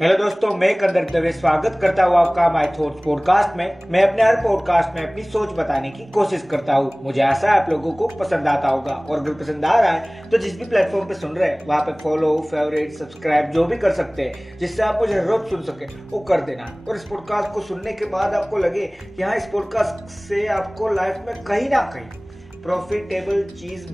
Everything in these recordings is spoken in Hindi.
हेलो दोस्तों, मैं कंदर दवे स्वागत करता हूँ आपका माय थॉट्स पॉडकास्ट में। मैं अपने हर पॉडकास्ट में अपनी सोच बताने की कोशिश करता हूँ। मुझे आशा है आप लोगों को पसंद आता होगा। और अगर पसंद आ रहा है तो जिस भी प्लेटफॉर्म पे सुन रहे हैं, वहाँ पे फॉलो फेवरेट सब्सक्राइब जो भी कर सकते हैं, जिससे आप मुझे रोज सुन सके, वो कर देना। और इस पॉडकास्ट को सुनने के बाद आपको लगे कि हाँ इस पॉडकास्ट से आपको लाइफ में कहीं ना कहीं प्रॉफिटेबल चीज़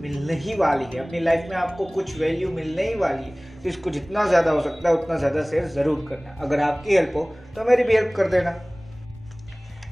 मिलने ही वाली है। अपनी लाइफ में आपको कुछ वैल्यू मिलने ही वाली है। इसको जितना ज़्यादा हो सकता है, उतना ज़्यादा शेयर ज़रूर करना। अगर आपकी हेल्प हो तो मेरी भी हेल्प कर देना।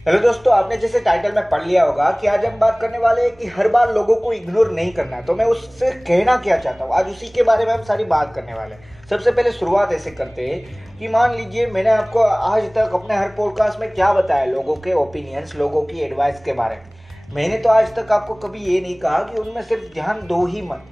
हेलो दोस्तों, आपने जैसे टाइटल में पढ़ लिया होगा कि आज हम बात करने वाले हैं कि हर बार लोगों को इग्नोर नहीं करना तो मैं उससे कहना क्या चाहता हूँ? आज उसी के बारे में हम सारी बात करने वाले हैं। सबसे पहले शुरुआत ऐसे करते हैं कि मान लीजिए, मैंने आपको आज तक अपने हर पॉडकास्ट में क्या बताया? लोगों के ओपिनियंस लोगों की एडवाइस के बारे में। मैंने तो आज तक आपको कभी ये नहीं कहा कि उनमें सिर्फ़ ध्यान दो ही मत।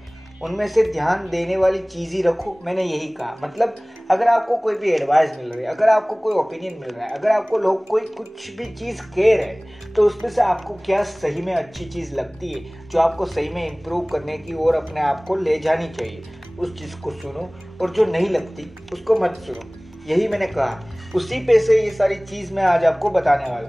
उनमें से ध्यान देने वाली चीज़ ही रखो, मैंने यही कहा। मतलब अगर आपको कोई भी एडवाइस मिल रही है, अगर आपको कोई ओपिनियन मिल रहा है, अगर आपको लोग कोई कुछ भी चीज़ कह रहे हैं तो उसमें से आपको क्या सही में अच्छी चीज़ लगती है, जो आपको सही में इम्प्रूव करने की और अपने आप को ले जानी चाहिए, उस चीज़ को सुनो, और जो नहीं लगती, उसको मत सुनो। यही मैंने कहा। उसी पे से ये सारी चीज़ मैं आज आपको बताने वाला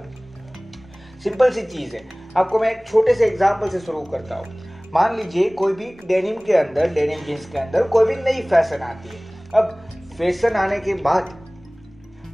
हूँ। सिंपल सी चीज़ है। आपको मैं एक छोटे से एग्ज़ाम्पल से शुरू करता हूँ। मान लीजिए कोई भी डेनिम के अंदर, डेनिम जींस के अंदर कोई भी नई फ़ैशन आती है। अब फ़ैशन आने के बाद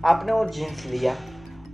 आपने वो जीन्स लिया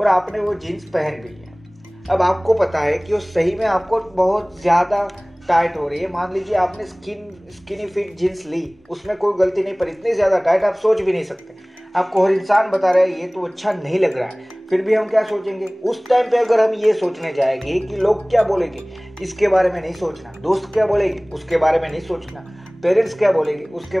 और आपने वो जीन्स पहन भी लिया। अब आपको पता है कि वो सही में आपको बहुत ज़्यादा टाइट हो रही है। मान लीजिए आपने स्किन स्किनी फिट जीन्स ली, उसमें कोई गलती नहीं पर इतनी ज़्यादा टाइट आप सोच भी नहीं सकते। आपको हर इंसान बता रहा है, ये तो अच्छा नहीं लग रहा है। फिर भी हम क्या सोचेंगे? उस टाइम पे अगर हम ये सोचने जाएँगे कि लोग क्या बोलेंगे, इसके बारे में नहीं सोचना। दोस्त क्या बोलेंगे, उसके बारे में नहीं सोचना। पेरेंट्स क्या बोलेंगे, उसके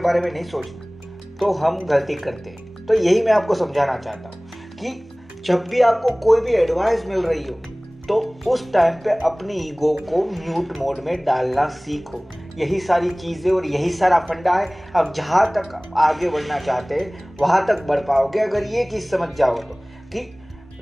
बारे में नहीं सोचना। तो हम गलती करते हैं। तो यही मैं आपको समझाना चाहता हूँ कि जब भी आपको कोई भी एडवाइस मिल रही हो तो उस टाइम पे अपनी ईगो को म्यूट मोड में डालना सीखो। यही सारी चीज़ें और यही सारा फंडा है। अब जहाँ तक आगे बढ़ना चाहते हैं, वहाँ तक बढ़ पाओगे। अगर ये चीज़ समझ जाओ तो कि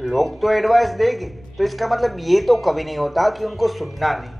लोग तो एडवाइस देंगे। तो इसका मतलब ये तो कभी नहीं होता कि उनको सुनना नहीं।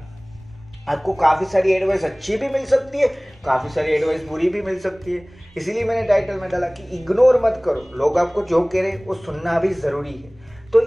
आपको काफ़ी सारी एडवाइस अच्छी भी मिल सकती है, काफ़ी सारी एडवाइस बुरी भी मिल सकती है। इसीलिए मैंने टाइटल में डाला कि इग्नोर मत करो। लोग आपको जो कह रहे हैं, वो सुनना भी ज़रूरी है। तो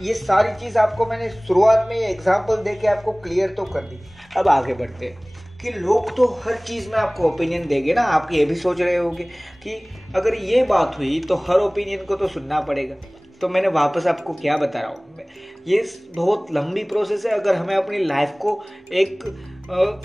ये सारी चीज़ आपको मैंने शुरुआत में एग्ज़ाम्पल दे के आपको क्लियर तो कर दी। अब आगे बढ़ते हैं कि लोग तो हर चीज़ में आपको ओपिनियन देंगे ना। आप ये भी सोच रहे होंगे कि अगर ये बात हुई तो हर ओपिनियन को तो सुनना पड़ेगा। तो मैंने वापस आपको क्या बता रहा हूँ? ये बहुत लंबी प्रोसेस है, अगर हमें अपनी लाइफ को एक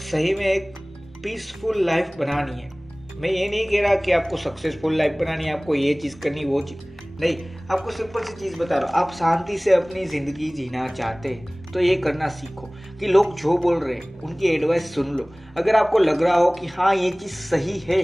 सही में एक पीसफुल लाइफ बनानी है। मैं ये नहीं कह रहा कि आपको सक्सेसफुल लाइफ बनानी है, आपको ये चीज़ करनी वो चीज़ नहीं, आपको सिंपल सी चीज़ बता रहा हूँ। आप शांति से अपनी ज़िंदगी जीना चाहते हैं तो ये करना सीखो कि लोग जो बोल रहे हैं, उनकी एडवाइस सुन लो। अगर आपको लग रहा हो कि हाँ ये चीज़ सही है,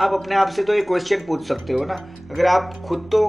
आप अपने आप से तो ये क्वेश्चन पूछ सकते हो ना। अगर आप खुद तो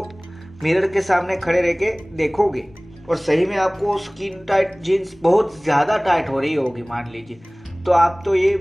मिरर के सामने खड़े रह के देखोगे और सही में आपको स्किन टाइट जीन्स बहुत ज़्यादा टाइट हो रही होगी, मान लीजिए। तो आप तो ये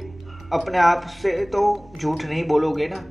अपने आप से तो झूठ नहीं बोलोगे ना?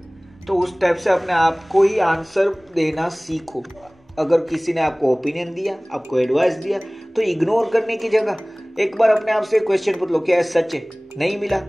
तो उस टाइप से अपने आप को ही आंसर देना सीखो। अगर किसी ने आपको ओपिनियन दिया, आपको एडवाइस दिया तो इग्नोर करने की जगह एक बार अपने आप से क्वेश्चन पूछ लो क्या सच है? नहीं मिला।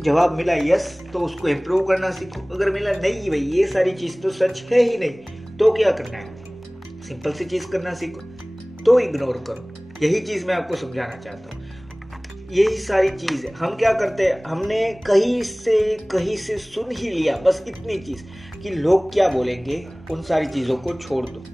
जवाब मिला यस तो उसको इम्प्रूव करना सीखो। अगर मिला, नहीं भाई, ये सारी चीज़ तो सच है ही नहीं। तो क्या करना है? सिंपल सी चीज़ करना सीखो तो इग्नोर करो। यही चीज़ मैं आपको समझाना चाहता हूँ। यही सारी चीज़ है। हम क्या करते हैं? हमने कहीं से कहीं से सुन ही लिया, बस इतनी चीज़ कि लोग क्या बोलेंगे? उन सारी चीज़ों को छोड़ दो।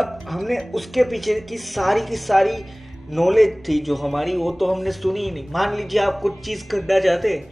अब हमने उसके पीछे की सारी की सारी नॉलेज थी जो हमारी, वो तो हमने सुनी ही नहीं। मान लीजिए आप कुछ चीज़ करना चाहते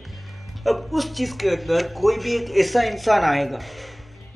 अब उस चीज़ के अंदर कोई भी एक ऐसा इंसान आएगा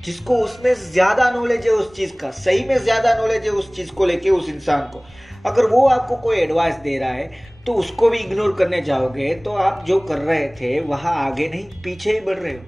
जिसको उसमें ज़्यादा नॉलेज है उस चीज़ का, सही में ज़्यादा नॉलेज है उस चीज़ को लेके, उस इंसान को। अगर वो आपको कोई एडवाइस दे रहा है तो उसको भी इग्नोर करने जाओगे तो आप जो कर रहे थे, वहाँ आगे नहीं, पीछे ही बढ़ रहे हो।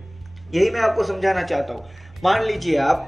यही मैं आपको समझाना चाहता हूँ। मान लीजिए आप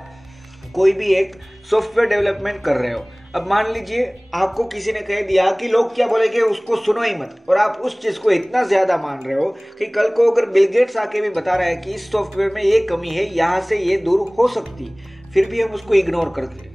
कोई भी एक सॉफ्टवेयर डेवलपमेंट कर रहे हो। अब मान लीजिए, आपको किसी ने कह दिया कि लोग क्या बोलेंगे उसको सुनो ही मत, और आप उस चीज़ को इतना ज़्यादा मान रहे हो कि कल को अगर बिलगेट्स आके भी बता रहा है कि इस सॉफ्टवेयर में ये कमी है, यहाँ से ये दूर हो सकती, फिर भी हम उसको इग्नोर करते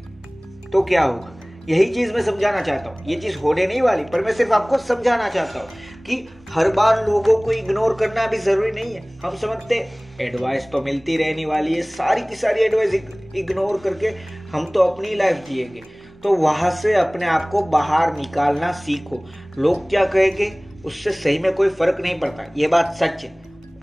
तो क्या होगा? यही चीज़ मैं समझाना चाहता हूँ। ये चीज़ होने नहीं वाली, पर मैं सिर्फ़ आपको समझाना चाहता हूँ कि हर बार लोगों को इग्नोर करना भी ज़रूरी नहीं है। हम समझते एडवाइस तो मिलती रहने वाली है, सारी की सारी एडवाइस इग्नोर करके हम तो अपनी लाइफ जिएँगे। तो वहाँ से अपने आप को बाहर निकालना सीखो। लोग क्या कहेंगे? उससे सही में कोई फ़र्क नहीं पड़ता। ये बात सच है।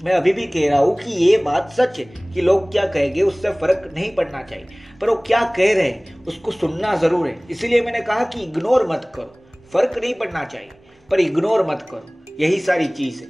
मैं अभी भी कह रहा हूँ कि ये बात सच है कि लोग क्या कहेंगे, उससे फ़र्क नहीं पड़ना चाहिए। पर वो क्या कह रहे हैं, उसको सुनना ज़रूर है। इसीलिए मैंने कहा कि इग्नोर मत करो। फ़र्क नहीं पड़ना चाहिए, पर इग्नोर मत करो। यही सारी चीज़ है।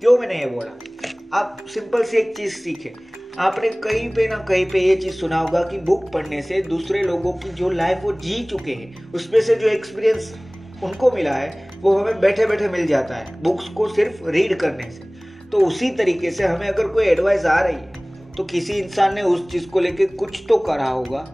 क्यों मैंने ये बोला? आप सिंपल सी एक चीज़ सीखे। आपने कहीं पे ना कहीं पे ये चीज़ सुना होगा कि बुक पढ़ने से दूसरे लोगों की जो लाइफ वो जी चुके हैं, उसमें से जो एक्सपीरियंस उनको मिला है, वो हमें बैठे बैठे मिल जाता है बुक्स को सिर्फ़ रीड करने से। तो उसी तरीके से हमें अगर कोई एडवाइस आ रही है तो किसी इंसान ने उस चीज़ को लेके कुछ तो करा होगा।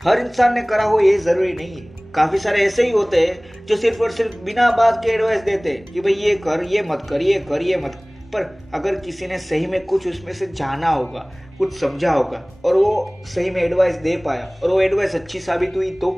हर इंसान ने करा हो, ये ज़रूरी नहीं है। काफ़ी सारे ऐसे ही होते हैं, जो सिर्फ़ और सिर्फ़ बिना बात के एडवाइस देते हैं कि भाई ये कर, ये मत कर, ये कर, ये मत पर अगर किसी ने सही में कुछ उसमें से जाना होगा, कुछ समझा होगा, और वो सही में एडवाइस दे पाया, और वो एडवाइस अच्छी साबित हुई तो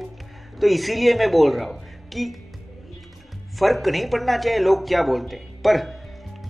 तो इसीलिए मैं बोल रहा हूँ कि फ़र्क नहीं पड़ना चाहिए, लोग क्या बोलते पर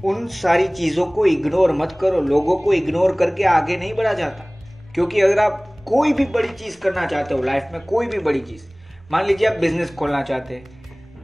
उन सारी चीज़ों को इग्नोर मत करो, लोगों को इग्नोर करके आगे नहीं बढ़ा जाता। क्योंकि अगर आप कोई भी बड़ी चीज़ करना चाहते हो लाइफ में कोई भी बड़ी चीज़, मान लीजिए आप बिज़नेस खोलना चाहते हैं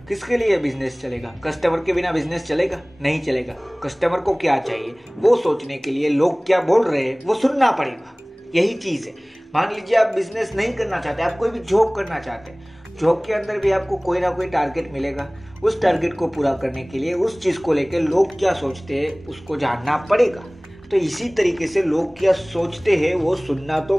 किसके लिए बिज़नेस चलेगा? कस्टमर के बिना बिज़नेस चलेगा? नहीं चलेगा। कस्टमर को क्या चाहिए? वो सोचने के लिए लोग क्या बोल रहे हैं, वो सुनना पड़ेगा। यही चीज़ है। मान लीजिए आप बिज़नेस नहीं करना चाहते, आप कोई भी जॉब करना चाहते हैं जॉब के अंदर भी आपको कोई ना कोई टारगेट मिलेगा। उस टारगेट को पूरा करने के लिए, उस चीज़ को लेकर लोग क्या सोचते हैं, उसको जानना पड़ेगा। तो इसी तरीके से लोग क्या सोचते हैं, वो सुनना तो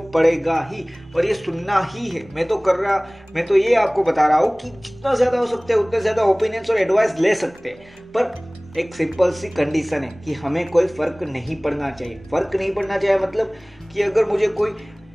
पड़ेगा ही, और ये सुनना ही है। मैं तो कर रहा, मैं तो ये आपको बता रहा हूँ कि जितना ज़्यादा हो सकते हैं, उतने ज़्यादा ओपिनियंस और एडवाइस ले सकते हैं। पर एक सिंपल सी कंडीशन है कि हमें कोई फ़र्क नहीं पड़ना चाहिए। फ़र्क नहीं पड़ना चाहिए मतलब कि अगर मुझे कोई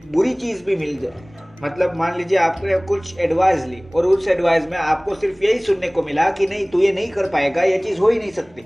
बुरी चीज़ भी मिल जाए मतलब मान लीजिए आपने कुछ एडवाइस ली, और उस एडवाइस में आपको सिर्फ़ यही सुनने को मिला कि नहीं, तू ये नहीं कर पाएगा, ये चीज़ हो ही नहीं सकती।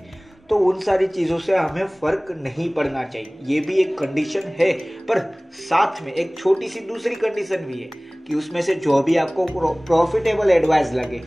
तो उन सारी चीज़ों से हमें फ़र्क नहीं पड़ना चाहिए। ये भी एक कंडीशन है, पर साथ में एक छोटी सी दूसरी कंडीशन भी है कि उसमें से जो भी आपको प्रॉफिटेबल एडवाइस लगे,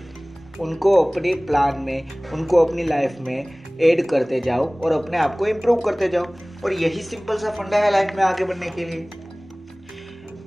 उनको अपने प्लान में, उनको अपनी लाइफ में ऐड करते जाओ और अपने आप को इम्प्रूव करते जाओ। और यही सिंपल सा फंडा है लाइफ में आगे बढ़ने के लिए।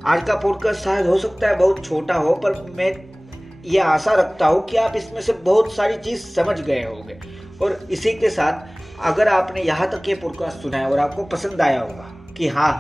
आज का पॉडकास्ट शायद हो सकता है बहुत छोटा हो, पर मैं ये आशा रखता हूँ कि आप इसमें से बहुत सारी चीज़ समझ गए होंगे। और इसी के साथ अगर आपने यहाँ तक ये पॉडकास्ट सुना है और आपको पसंद आया होगा कि हाँ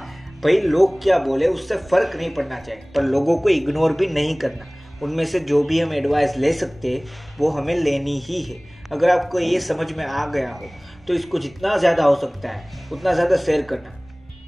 भाई लोग क्या बोले, उससे फ़र्क नहीं पड़ना चाहिए। पर लोगों को इग्नोर भी नहीं करना। उनमें से जो भी हम एडवाइस ले सकते, वो हमें लेनी ही है। अगर आपको ये समझ में आ गया हो तो इसको जितना ज़्यादा हो सकता है, उतना ज़्यादा शेयर करना।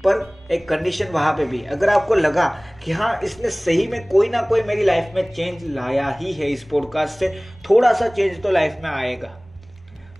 पर एक कंडीशन वहाँ पे भी अगर आपको लगा कि हाँ इसने सही में कोई ना कोई मेरी लाइफ में चेंज लाया ही है इस पॉडकास्ट से, थोड़ा सा चेंज तो लाइफ में आएगा।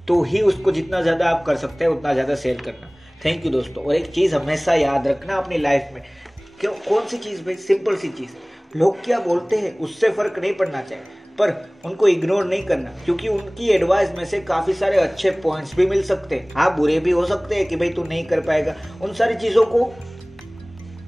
तो ही उसको जितना ज़्यादा आप कर सकते हैं, उतना ज़्यादा शेयर करना। थैंक यू दोस्तों। और एक चीज़ हमेशा याद रखना अपनी लाइफ में। क्यों? कौन सी चीज़ भाई? सिंपल सी चीज़। लोग क्या बोलते हैं, उससे फ़र्क नहीं पड़ना चाहिए। पर उनको इग्नोर नहीं करना। क्योंकि उनकी एडवाइस में से काफ़ी सारे अच्छे पॉइंट्स भी मिल सकते हैं। हाँ बुरे भी हो सकते हैं कि भाई तू नहीं कर पाएगा। उन सारी चीज़ों को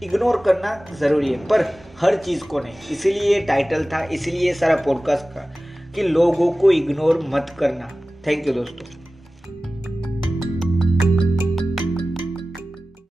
इग्नोर करना ज़रूरी है। पर हर चीज़ को नहीं। इसीलिए टाइटल था, इसीलिए सारा पॉडकास्ट का कि लोगों को इग्नोर मत करना। थैंक यू दोस्तों।